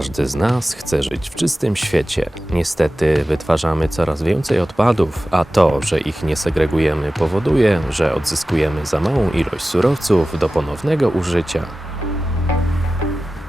Każdy z nas chce żyć w czystym świecie. Niestety wytwarzamy coraz więcej odpadów, a to, że ich nie segregujemy, powoduje, że odzyskujemy za małą ilość surowców do ponownego użycia.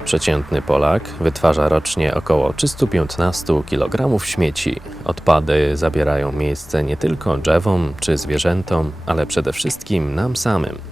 Przeciętny Polak wytwarza rocznie około 315 kg śmieci. Odpady zabierają miejsce nie tylko drzewom czy zwierzętom, ale przede wszystkim nam samym.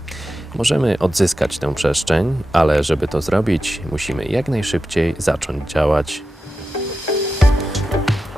Możemy odzyskać tę przestrzeń, ale żeby to zrobić, musimy jak najszybciej zacząć działać.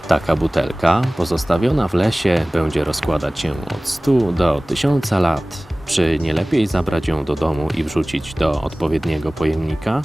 Taka butelka pozostawiona w lesie będzie rozkładać się od 100 do 1000 lat. Czy nie lepiej zabrać ją do domu i wrzucić do odpowiedniego pojemnika?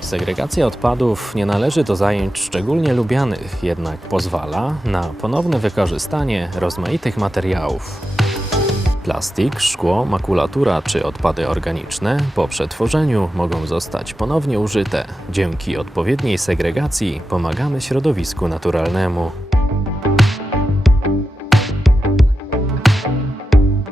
Segregacja odpadów nie należy do zajęć szczególnie lubianych, jednak pozwala na ponowne wykorzystanie rozmaitych materiałów. Plastik, szkło, makulatura czy odpady organiczne po przetworzeniu mogą zostać ponownie użyte. Dzięki odpowiedniej segregacji pomagamy środowisku naturalnemu.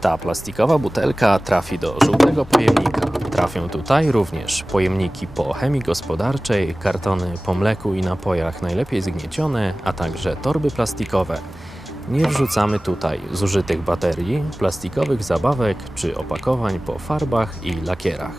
Ta plastikowa butelka trafi do żółtego pojemnika. Trafią tutaj również pojemniki po chemii gospodarczej, kartony po mleku i napojach najlepiej zgniecione, a także torby plastikowe. Nie wrzucamy tutaj zużytych baterii, plastikowych zabawek czy opakowań po farbach i lakierach.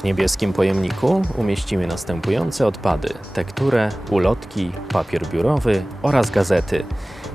W niebieskim pojemniku umieścimy następujące odpady: tekturę, ulotki, papier biurowy oraz gazety.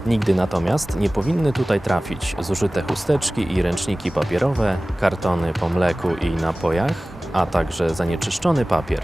Nigdy natomiast nie powinny tutaj trafić zużyte chusteczki i ręczniki papierowe, kartony po mleku i napojach, a także zanieczyszczony papier.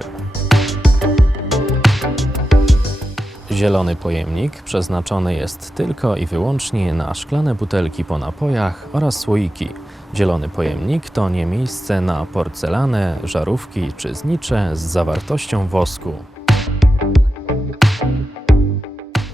Zielony pojemnik przeznaczony jest tylko i wyłącznie na szklane butelki po napojach oraz słoiki. Zielony pojemnik to nie miejsce na porcelanę, żarówki czy znicze z zawartością wosku.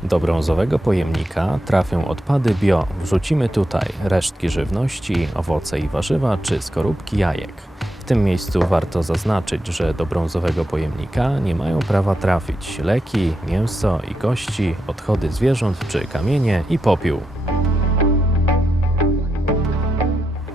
Do brązowego pojemnika trafią odpady bio. Wrzucimy tutaj resztki żywności, owoce i warzywa czy skorupki jajek. W tym miejscu warto zaznaczyć, że do brązowego pojemnika nie mają prawa trafić leki, mięso i kości, odchody zwierząt czy kamienie i popiół.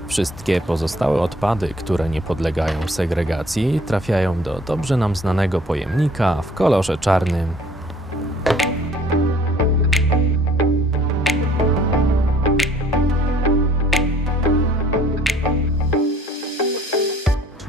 Wszystkie pozostałe odpady, które nie podlegają segregacji, trafiają do dobrze nam znanego pojemnika w kolorze czarnym.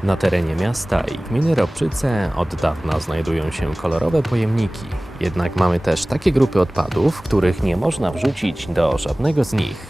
Na terenie miasta i gminy Robczyce od dawna znajdują się kolorowe pojemniki. Jednak mamy też takie grupy odpadów, których nie można wrzucić do żadnego z nich.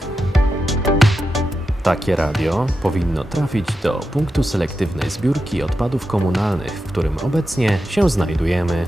Takie radio powinno trafić do punktu selektywnej zbiórki odpadów komunalnych, w którym obecnie się znajdujemy.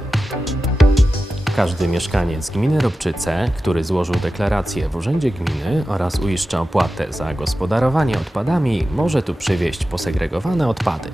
Każdy mieszkaniec gminy Robczyce, który złożył deklarację w urzędzie gminy oraz uiszcza opłatę za gospodarowanie odpadami, może tu przywieźć posegregowane odpady.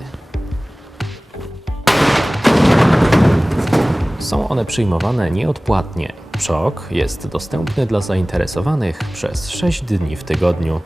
Są one przyjmowane nieodpłatnie. Przok jest dostępny dla zainteresowanych przez 6 dni w tygodniu.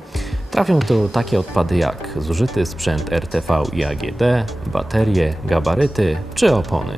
Trafią tu takie odpady jak zużyty sprzęt RTV i AGD, baterie, gabaryty czy opony.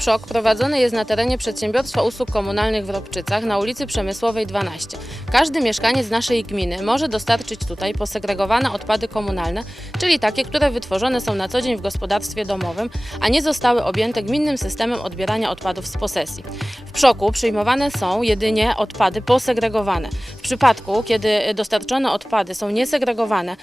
Przok prowadzony jest na terenie Przedsiębiorstwa Usług Komunalnych w Robczycach na ulicy Przemysłowej 12. Każdy mieszkaniec naszej gminy może dostarczyć tutaj posegregowane odpady komunalne, czyli takie, które wytworzone są na co dzień w gospodarstwie domowym, a nie zostały objęte gminnym systemem odbierania odpadów z posesji. W Przoku przyjmowane są jedynie odpady posegregowane. W przypadku, kiedy dostarczone odpady są niesegregowane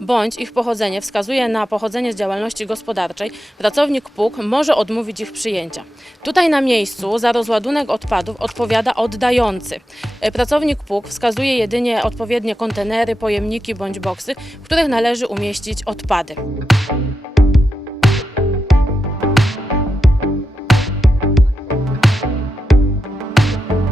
bądź ich pochodzenie wskazuje na pochodzenie z działalności gospodarczej, pracownik PUK może odmówić ich przyjęcia. Tutaj na miejscu za rozładunek odpadów odpowiada oddający. E, Pracownik PUK wskazuje jedynie odpowiednie kontenery, pojemniki bądź boksy, w których należy umieścić odpady.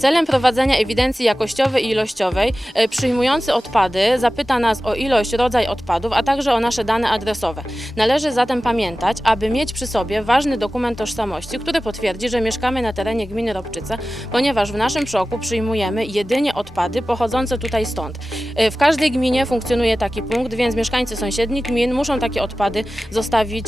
Celem prowadzenia ewidencji jakościowej i ilościowej e, przyjmujący odpady zapyta nas o ilość, rodzaj odpadów, a także o nasze dane adresowe. Należy zatem pamiętać, aby mieć przy sobie ważny dokument tożsamości, który potwierdzi, że mieszkamy na terenie gminy Robczyce, ponieważ w naszym przoku przyjmujemy jedynie odpady pochodzące tutaj stąd. E, W każdej gminie funkcjonuje taki punkt, więc mieszkańcy sąsiednich gmin muszą takie odpady zostawić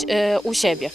e, u siebie.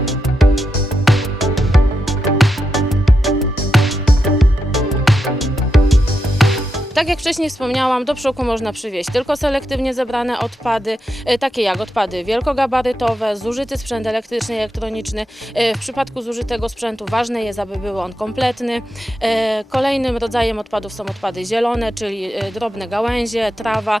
Wcześniej wspomniałam, do przoku można przywieźć tylko selektywnie zebrane odpady, e, takie jak odpady wielkogabarytowe, zużyty sprzęt elektryczny i elektroniczny. E, W przypadku zużytego sprzętu ważne jest, aby był on kompletny. E, Kolejnym rodzajem odpadów są odpady zielone, czyli drobne gałęzie, trawa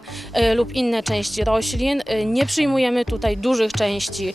lub inne części roślin. Nie przyjmujemy tutaj dużych części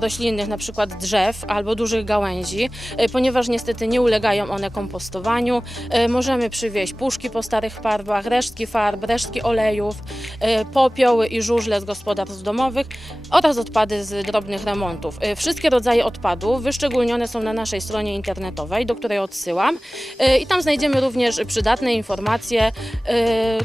roślinnych, na przykład drzew albo dużych gałęzi, ponieważ niestety nie ulegają one kompostowaniu. Możemy przywieźć puszki po starych farbach, resztki farb, resztki olejów, e, popioły i żużle z gospodarstw domowych oraz odpady z drobnych remontów. E, Wszystkie rodzaje odpadów wyszczególnione są na naszej stronie internetowej, do której odsyłam E, i tam znajdziemy również przydatne informacje,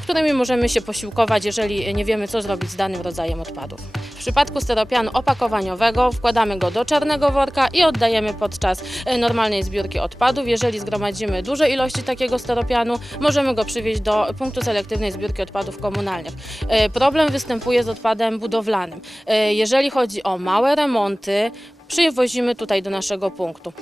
którymi możemy się posiłkować, jeżeli nie wiemy, co zrobić z danym rodzajem odpadów. W przypadku steropianu opakowaniowego wkładamy go do czarnego worka i oddajemy podczas normalnej zbiórki odpadów. Jeżeli zgromadzimy duże ilości takiego steropianu, możemy go przywieźć do punktu selektywnej zbiórki odpadów komunalnych. E, Problem występuje z odpadem budowlanym. E, Jeżeli chodzi o małe remonty, przywozimy tutaj do naszego punktu.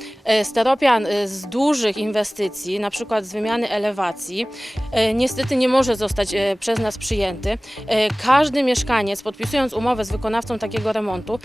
E, Steropian z dużych inwestycji, na przykład z wymiany elewacji, niestety nie może zostać przez nas przyjęty. Każdy mieszkaniec, podpisując umowę z wykonawcą takiego remontu,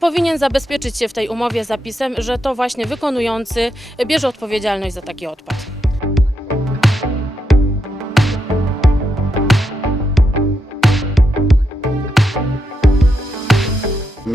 powinien zabezpieczyć się w tej umowie zapisem, że to właśnie wykonujący bierze odpowiedzialność za taki odpad.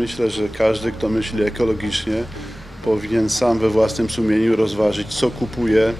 Myślę, że każdy, kto myśli ekologicznie, powinien sam we własnym sumieniu rozważyć, co kupuje,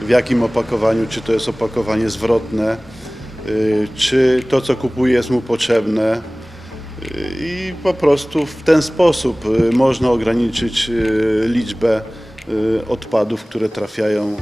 w jakim opakowaniu, czy to jest opakowanie zwrotne, y, czy to, co kupuje, jest mu potrzebne. Y, I po prostu w ten sposób y, można ograniczyć liczbę odpadów, które trafiają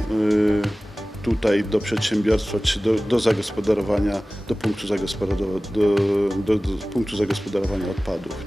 tutaj do przedsiębiorstwa, czy do, do zagospodarowania, do punktu zagospodarowania, do, do, do punktu zagospodarowania odpadów.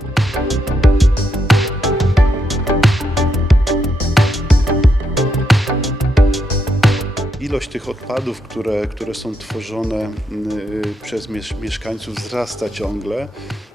Ilość tych odpadów, które, które są tworzone y, przez mies- mieszkańców wzrasta ciągle.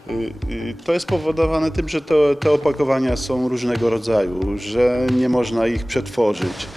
Y, y, To jest powodowane tym, że to, te opakowania są różnego rodzaju, że nie można ich przetworzyć.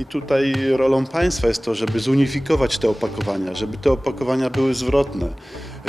I tutaj rolą państwa jest to, żeby zunifikować te opakowania, żeby te opakowania były zwrotne,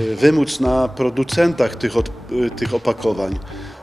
y, wymóc na producentach tych, od, y, tych opakowań,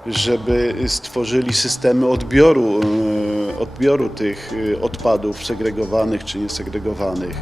żeby stworzyli systemy odbioru, y, odbioru tych odpadów segregowanych czy niesegregowanych.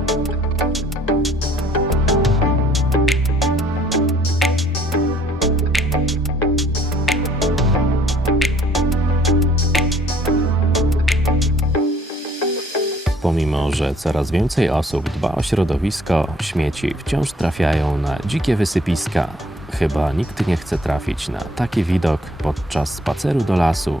Że coraz więcej osób dba o środowisko, śmieci wciąż trafiają na dzikie wysypiska. Chyba nikt nie chce trafić na taki widok podczas spaceru do lasu.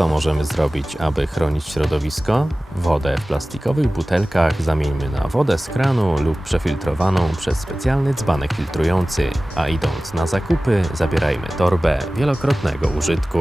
Co możemy zrobić, aby chronić środowisko? Wodę w plastikowych butelkach zamieńmy na wodę z kranu lub przefiltrowaną przez specjalny dzbanek filtrujący, a idąc na zakupy, zabierajmy torbę wielokrotnego użytku.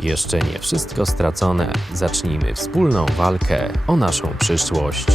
Jeszcze nie wszystko stracone. Zacznijmy wspólną walkę o naszą przyszłość.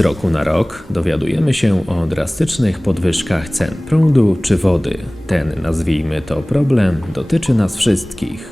Roku na rok dowiadujemy się o drastycznych podwyżkach cen prądu czy wody. Ten, nazwijmy to problem, dotyczy nas wszystkich.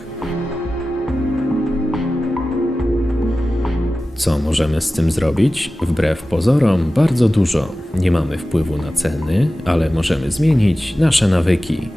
Co możemy z tym zrobić? Wbrew pozorom, bardzo dużo. Nie mamy wpływu na ceny, ale możemy zmienić nasze nawyki.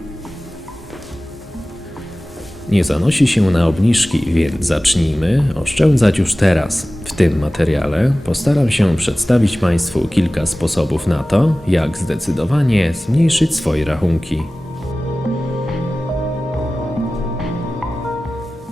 Nie zanosi się na obniżki, więc zacznijmy oszczędzać już teraz. W tym materiale postaram się przedstawić Państwu kilka sposobów na to, jak zdecydowanie zmniejszyć swoje rachunki.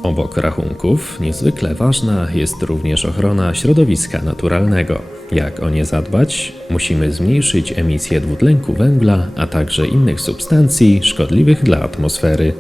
Obok rachunków niezwykle ważna jest również ochrona środowiska naturalnego. Jak o nie zadbać? Musimy zmniejszyć emisję dwutlenku węgla, a także innych substancji szkodliwych dla atmosfery.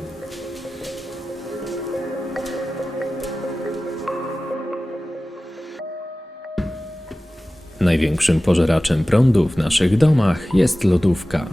Największym pożeraczem prądu w naszych domach jest lodówka.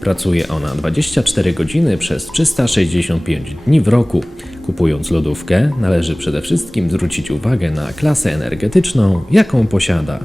Pracuje ona 24 godziny przez 365 dni w roku. Kupując lodówkę, należy przede wszystkim zwrócić uwagę na klasę energetyczną, jaką posiada.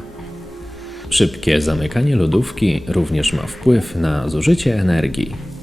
Szybkie zamykanie lodówki również ma wpływ na zużycie energii.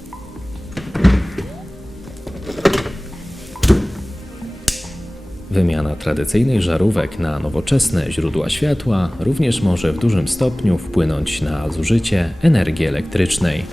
Wymiana tradycyjnych żarówek na nowoczesne źródła światła również może w dużym stopniu wpłynąć na zużycie energii elektrycznej.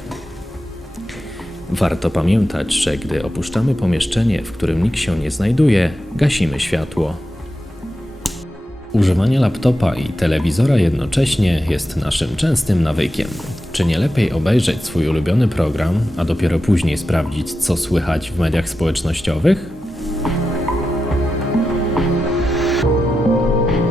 Warto pamiętać, że gdy opuszczamy pomieszczenie, w którym nikt się nie znajduje, gasimy światło. Używanie laptopa i telewizora jednocześnie jest naszym częstym nawykiem. Czy nie lepiej obejrzeć swój ulubiony program, a dopiero później sprawdzić, co słychać w mediach społecznościowych?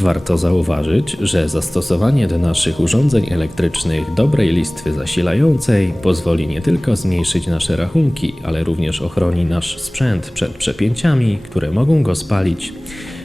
Warto zauważyć, że zastosowanie do naszych urządzeń elektrycznych dobrej listwy zasilającej pozwoli nie tylko zmniejszyć nasze rachunki, ale również ochroni nasz sprzęt przed przepięciami, które mogą go spalić.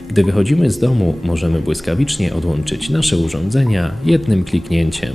Gdy wychodzimy z domu, możemy błyskawicznie odłączyć nasze urządzenia jednym kliknięciem.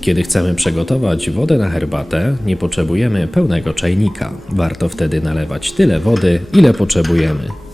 Kiedy chcemy przygotować wodę na herbatę, nie potrzebujemy pełnego czajnika. Warto wtedy nalewać tyle wody, ile potrzebujemy.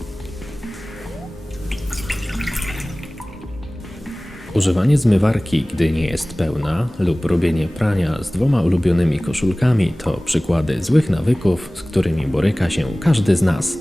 Używanie zmywarki, gdy nie jest pełna, lub robienie prania z dwoma ulubionymi koszulkami to przykłady złych nawyków, z którymi boryka się każdy z nas.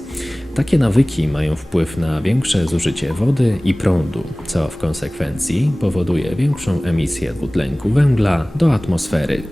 Takie nawyki mają wpływ na większe zużycie wody i prądu, co w konsekwencji powoduje większą emisję dwutlenku węgla do atmosfery.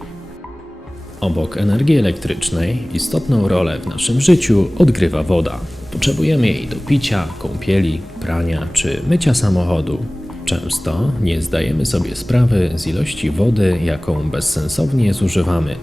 Obok energii elektrycznej istotną rolę w naszym życiu odgrywa woda. Potrzebujemy jej do picia, kąpieli, prania czy mycia samochodu. Często nie zdajemy sobie sprawy z ilości wody, jaką bezsensownie zużywamy.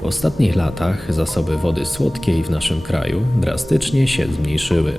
W ostatnich latach zasoby wody słodkiej w naszym kraju drastycznie się zmniejszyły.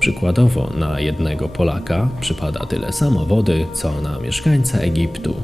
Przykładowo na jednego Polaka przypada tyle samo wody, co na mieszkańca Egiptu.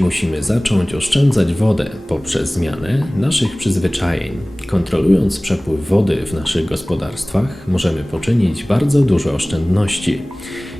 Musimy zacząć oszczędzać wodę poprzez zmianę naszych przyzwyczajeń. Kontrolując przepływ wody w naszych gospodarstwach, możemy poczynić bardzo duże oszczędności.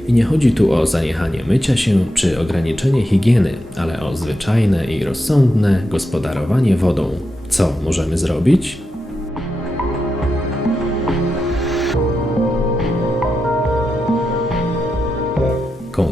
I nie chodzi tu o zaniechanie mycia się czy ograniczenie higieny, ale o zwyczajne i rozsądne gospodarowanie wodą. Co możemy zrobić?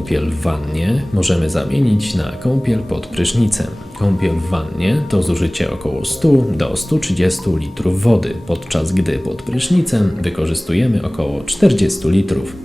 Kąpiel w wannie możemy zamienić na kąpiel pod prysznicem. Kąpiel w wannie to zużycie około 100 do 130 litrów wody, podczas gdy pod prysznicem wykorzystujemy około 40 litrów.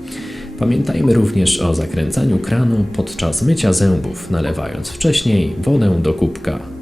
Pamiętajmy również o zakręcaniu kranu podczas mycia zębów, nalewając wcześniej wodę do kubka.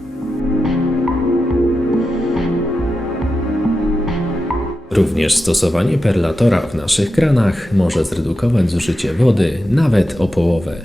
Również stosowanie perlatora w naszych kranach może zredukować zużycie wody nawet o połowę.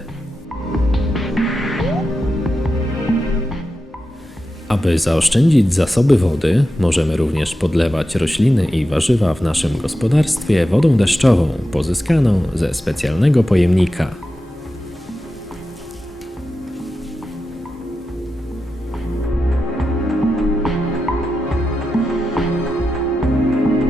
Aby zaoszczędzić zasoby wody, możemy również podlewać rośliny i warzywa w naszym gospodarstwie wodą deszczową, pozyskaną ze specjalnego pojemnika.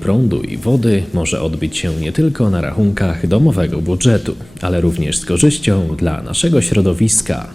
Prądu i wody może odbyć się nie tylko na rachunkach domowego budżetu, ale również z korzyścią dla naszego środowiska.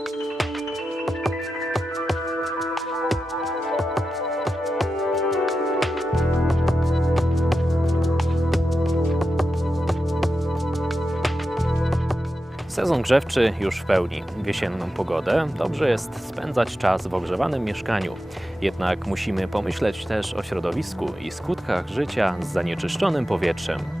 Grzewczy już w pełni. W jesienną pogodę dobrze jest spędzać czas w ogrzewanym mieszkaniu. Jednak musimy pomyśleć też o środowisku i skutkach życia z zanieczyszczonym powietrzem.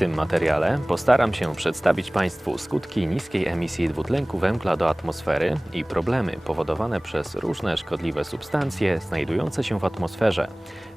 Tym materiale postaram się przedstawić Państwu skutki niskiej emisji dwutlenku węgla do atmosfery i problemy powodowane przez różne szkodliwe substancje znajdujące się w atmosferze.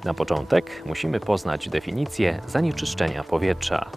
Na początek musimy poznać definicję zanieczyszczenia powietrza.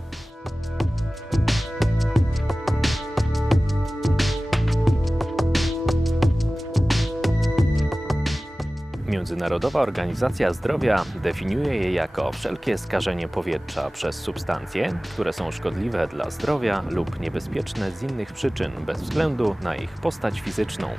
Międzynarodowa Organizacja Zdrowia definiuje je jako wszelkie skażenie powietrza przez substancje, które są szkodliwe dla zdrowia lub niebezpieczne z innych przyczyn bez względu na ich postać fizyczną.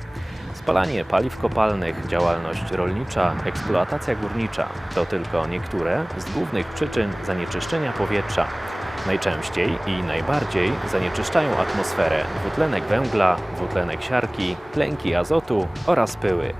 Spalanie paliw kopalnych, działalność rolnicza, eksploatacja górnicza to tylko niektóre z głównych przyczyn zanieczyszczenia powietrza. Najczęściej i najbardziej zanieczyszczają atmosferę dwutlenek węgla, dwutlenek siarki, tlenki azotu oraz pyły.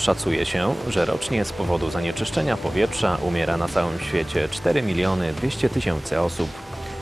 Szacuje się, że rocznie z powodu zanieczyszczenia powietrza umiera na całym świecie 4 miliony 200 tysięcy osób.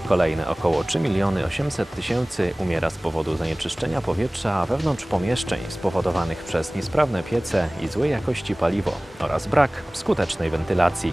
Kolejne około 3 miliony 800 tysięcy umiera z powodu zanieczyszczenia powietrza wewnątrz pomieszczeń spowodowanych przez niesprawne piece i złej jakości paliwo oraz brak skutecznej wentylacji.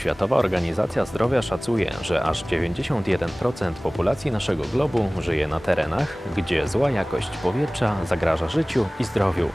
Światowa Organizacja Zdrowia szacuje, że aż 91% populacji naszego globu żyje na terenach, gdzie zła jakość powietrza zagraża życiu i zdrowiu.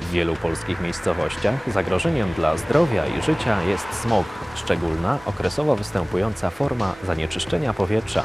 W wielu polskich miejscowościach zagrożeniem dla zdrowia i życia jest smog, szczególna okresowo występująca forma zanieczyszczenia powietrza.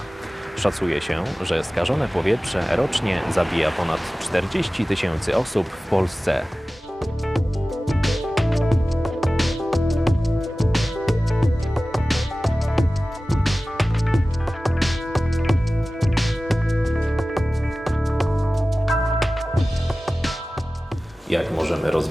Szacuje się, że skażone powietrze rocznie zabija ponad 40 tysięcy osób w Polsce.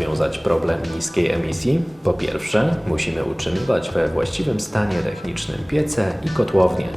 Rozwiązać problem niskiej emisji? Po pierwsze, musimy utrzymywać we właściwym stanie technicznym piece i kotłownie.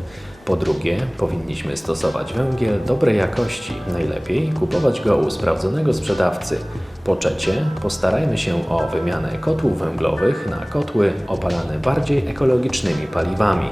Po drugie, powinniśmy stosować węgiel dobrej jakości, najlepiej kupować go u sprawdzonego sprzedawcy. Po trzecie, postarajmy się o wymianę kotłów węglowych na kotły opalane bardziej ekologicznymi paliwami.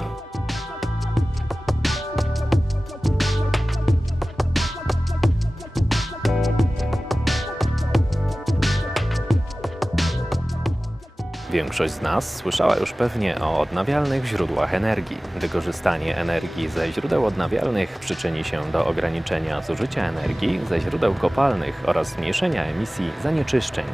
Większość z nas słyszała już pewnie o odnawialnych źródłach energii. Wykorzystanie energii ze źródeł odnawialnych przyczyni się do ograniczenia zużycia energii ze źródeł kopalnych oraz zmniejszenia emisji zanieczyszczeń.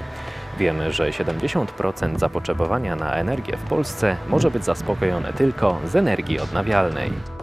Wiemy, że 70% zapotrzebowania na energię w Polsce może być zaspokojone tylko z energii odnawialnej.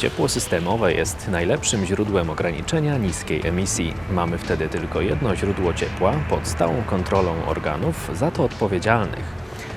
Ciepło systemowe jest najlepszym źródłem ograniczenia niskiej emisji. Mamy wtedy tylko jedno źródło ciepła pod stałą kontrolą organów za to odpowiedzialnych.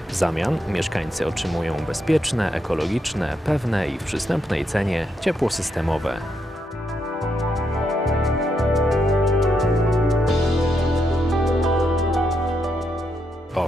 W zamian mieszkańcy otrzymują bezpieczne, ekologiczne, pewne i w przystępnej cenie ciepło systemowe.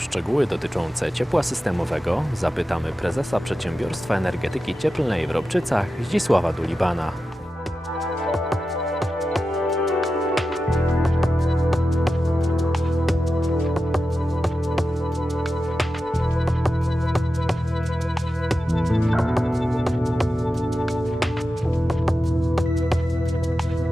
Szczegóły dotyczące ciepła systemowego zapytamy prezesa Przedsiębiorstwa Energetyki Cieplnej w Robczycach Zdzisława Dulibana.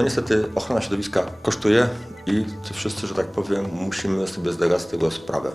No niestety ochrona środowiska kosztuje i wszyscy, że tak powiem, musimy sobie zdawać z tego sprawę.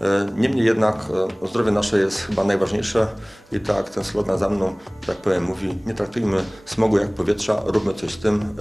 E, Niemniej jednak e, zdrowie nasze jest chyba najważniejsze i tak ten slogan za mną, tak powiem, mówi nie traktujmy smogu jak powietrza, róbmy coś z tym.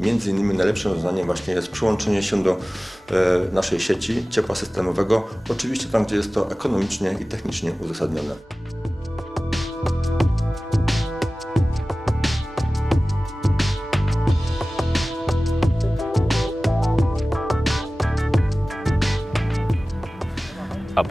E, Między innymi najlepszym rozwiązaniem właśnie jest przyłączenie się do naszej sieci ciepła systemowego, oczywiście tam, gdzie jest to ekonomicznie i technicznie uzasadnione.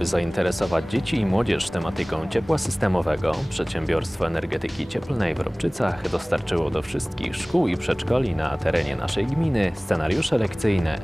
Aby zainteresować dzieci i młodzież tematyką ciepła systemowego, Przedsiębiorstwo Energetyki Cieplnej w Robczycach dostarczyło do wszystkich szkół i przedszkoli na terenie naszej gminy scenariusze lekcyjne.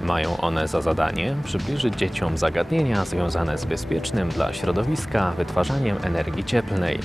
Mają one za zadanie przybliżyć dzieciom zagadnienia związane z bezpiecznym dla środowiska wytwarzaniem energii cieplnej.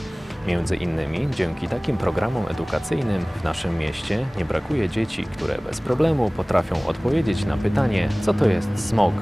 Między innymi dzięki takim programom edukacyjnym w naszym mieście nie brakuje dzieci, które bez problemu potrafią odpowiedzieć na pytanie, co to jest smog.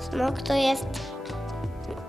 Smog to jest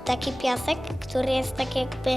taki piasek, który jest tak jakby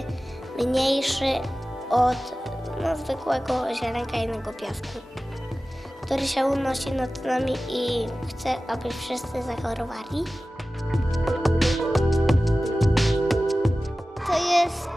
mniejszy od no, zwykłego ziarenka jednego piasku, który się unosi nad nami i chce, aby wszyscy zachorowali. To jest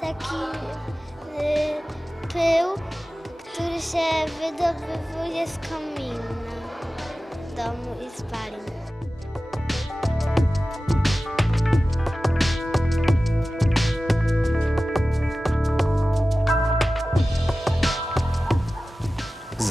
taki y, pył, który się wydobywuje z komina domu i spalin.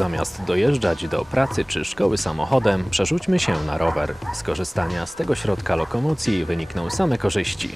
Zamiast dojeżdżać do pracy czy szkoły samochodem, przerzućmy się na rower. Z korzystania z tego środka lokomocji wynikną same korzyści.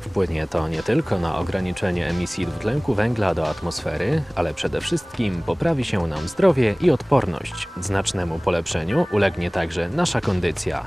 Wpłynie to nie tylko na ograniczenie emisji dwutlenku węgla do atmosfery, ale przede wszystkim poprawi się nam zdrowie i odporność. Znacznemu polepszeniu ulegnie także nasza kondycja.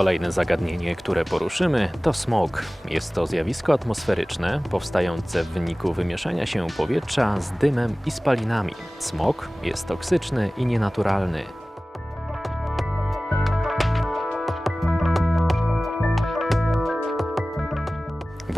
Kolejne zagadnienie, które poruszymy, to smog. Jest to zjawisko atmosferyczne powstające w wyniku wymieszania się powietrza z dymem i spalinami. Smog jest toksyczny i nienaturalny.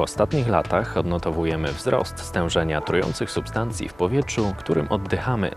Ostatnich latach odnotowujemy wzrost stężenia trujących substancji w powietrzu, którym oddychamy.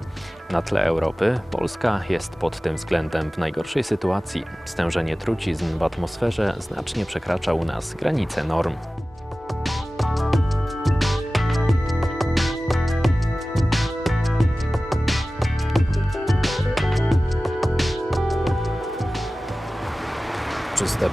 Na tle Europy Polska jest pod tym względem w najgorszej sytuacji. Stężenie trucizn w atmosferze znacznie przekracza u nas granice norm.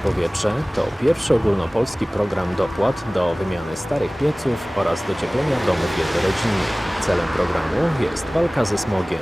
Powietrze to pierwszy ogólnopolski program dopłat do wymiany starych pieców oraz docieplenia domów jednorodzinnych. Celem programu jest walka ze smogiem.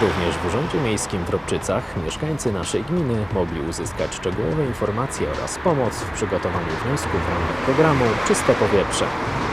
Również w Urzędzie Miejskim w Robczycach mieszkańcy naszej gminy mogli uzyskać szczegółowe informacje oraz pomoc w przygotowaniu wniosków w ramach programu Czyste Powietrze.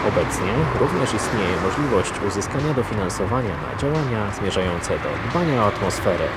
Obecnie również istnieje możliwość uzyskania dofinansowania na działania zmierzające do dbania o atmosferę.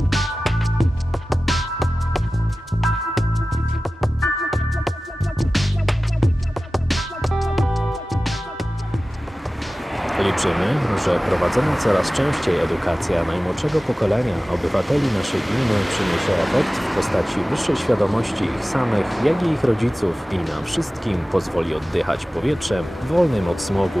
Liczymy, że prowadzona coraz częściej edukacja najmłodszego pokolenia obywateli naszej gminy przyniesie efekt w postaci wyższej świadomości ich samych, jak i ich rodziców i nam wszystkim pozwoli oddychać powietrzem wolnym od smogu.